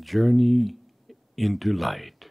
Journey into Light.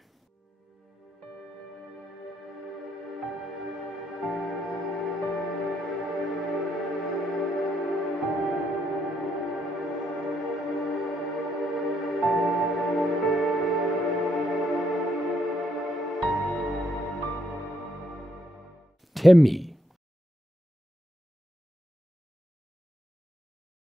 Tehmi.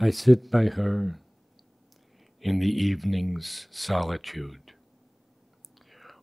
I sit by her in the evening's solitude,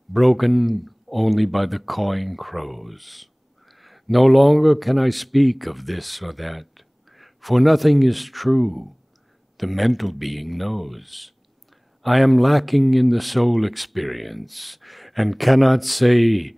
broken only by the cawing crows. No longer can I speak of this or that, for nothing is true, the mental being knows. I am lacking in the soul experience and cannot say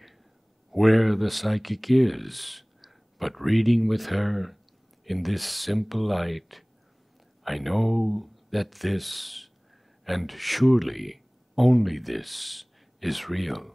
where the psychic is, but reading with her in this simple light, I know that this, and surely only this, is real.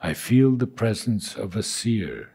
I feel the presence of a seer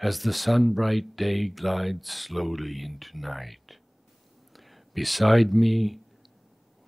as the sun-bright day glides slowly into night. Beside me,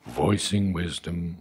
voicing wisdom,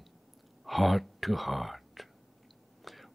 heart to heart,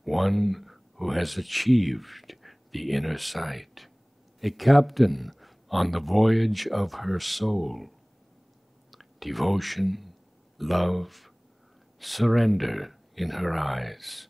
one who has achieved the inner sight, a captain on the voyage of her soul. Devotion, love, surrender in her eyes,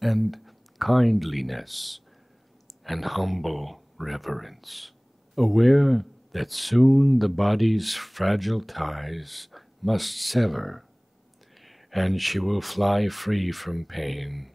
and kindliness and humble reverence. Aware that soon the body's fragile ties must sever, and she will fly free from pain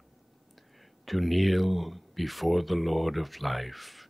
to kneel before the Lord of life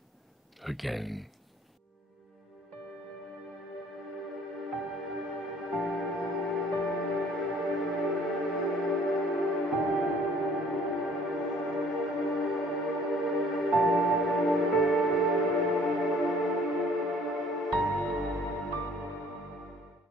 again.